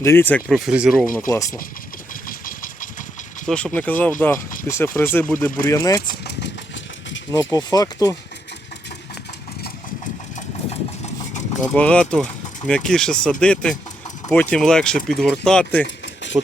Дивіться, як профрезеровано класно. То, щоб не казав, да, після фрези буде бур'янець. Но по факту набагато м'якіше садити, потім легше підгортати,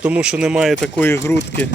тому що немає такої грудки.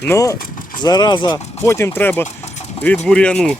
Ну, зараза, потім треба від бур'яну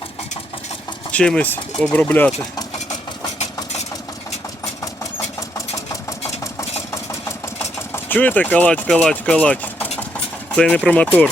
чимось обробляти. Чуєте калать, калать, калать? Це не про мотор.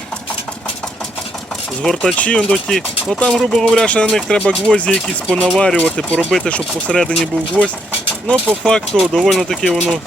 Згортачі он. Ну там, грубо говоря, ще на них треба гвозді якісь понаварювати, поробити, щоб посередині був гвоздь. Ну, по факту, доволі таки воно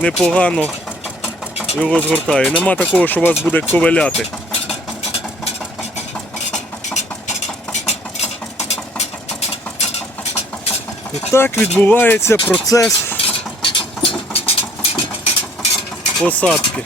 непогано його згортає. Нема такого, що вас буде ковеляти. Так відбувається процес посадки.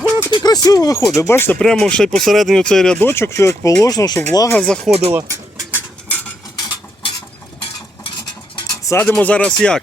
Воно таке красиво виходить. Бачите, прямо ще й посередині цей рядочок, все як положено, щоб влага заходила. Садимо зараз як?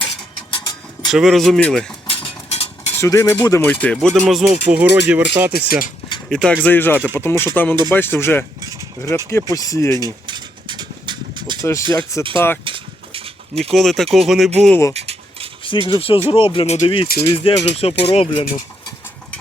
Щоб ви розуміли. Сюди не будемо йти, будемо знов по городі вертатися і так заїжджати, тому що там, бачите, вже грядки посіяні. Оце ж як це так? Ніколи такого не було. Всіх вже все зроблено, дивіться, везде вже все пороблено.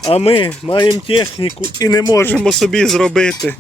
А ми маємо техніку і не можемо собі зробити.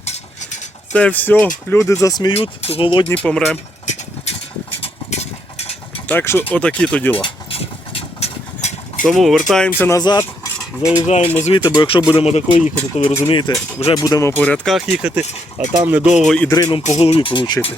Це все, люди засміють, голодні помрем. Так що отакі то діла. Тому вертаємося назад, заїжджаємо звідти, бо якщо будемо тако їхати, то ви розумієте, вже будемо по рядках їхати, а там недовго і дрином по голові отримати.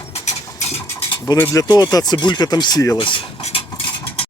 Бо не для того та цибулька там сіялась.